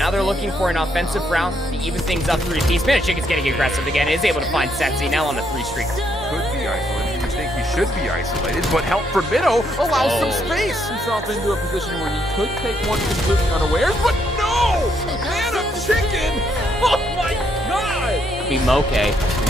Now they're looking for an offensive round to even things up three piece. Man, Chicken's getting aggressive again. Is able to find Setzi now on a three streak. Could be isolated. You think he should be isolated, but help from Minnow allows Oh. some space. himself into a position where he could take one completely unawares, but no! Man of chicken! Oh my god! Be Moke.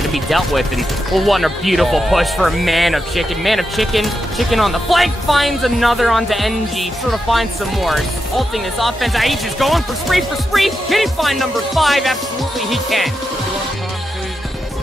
Gonna be dealt with, and what a beautiful push for a Man of Chicken. Man of Chicken, Chicken on the flank, finds another onto NG, sort of finds some more. Halting this offense. Aish is going for spree for spree. Can he find number five? Absolutely, he can.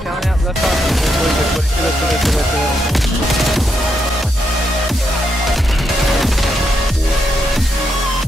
Count out left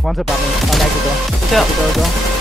One's above me. I like to go. Still. Go, go.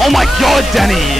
Oh my god, Denny!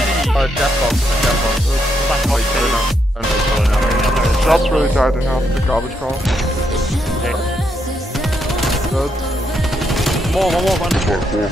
Shop's oh, really tied in half the garbage call. Good. More, one more, one more.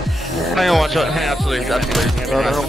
Hang on, one shot. Hey, absolutely, absolutely. Ja, der.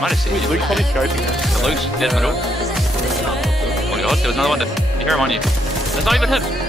Might have seen you. Luke's probably scoping it. The Luke's dead middle. Oh my god, there was another one. To, you hear him on you. That's not even him.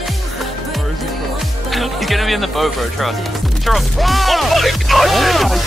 He's gonna be in the boat, bro. Trust. Trust. Oh my god!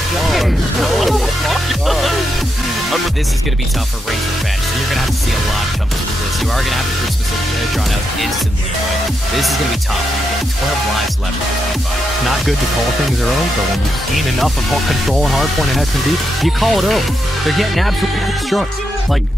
This is going to be tough for Razor Fetch, so you're going to have to see a lot come through this. You are going to have to Christmas uh, drawn out instantly, but this is going to be tough. You get 12 lives left in this fight. not good to call things early, but when you've seen enough of what control and hardpoint and S&D, you call it early. They're getting absolutely destroyed. Like,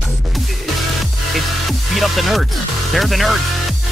it's, it's beat up the nerds. They're the nerds.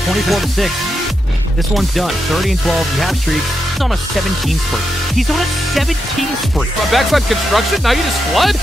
24 to 6. This one's done. 30 and 12. You have streaks. He's on a 17 spree. He's on a 17 spree. Backside construction. Now you just flood.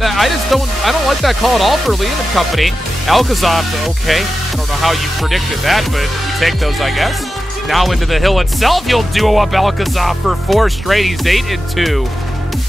I just don't. I don't like that call at all for Liam and company. Alcazar, okay. I don't know how you predicted that, but we take those, I guess. Now into the hill itself. He'll duo up Alcazar for four straight. He's eight and two.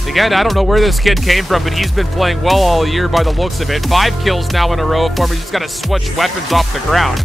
Again, I don't know where this kid came from, but he's been playing well all year by the looks of it. Five kills now in a row for him. He's got to switch weapons off the ground.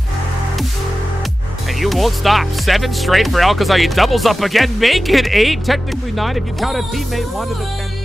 And you won't stop. Seven straight for Alcazar. He doubles up again. Make it eight. Technically nine if you count a teammate. One to the ten.